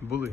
Були.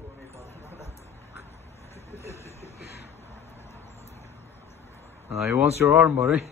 Uh, he wants your arm, buddy.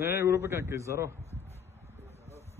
Nee, nee, we roepen kan kiezen, daarop.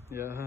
Ja.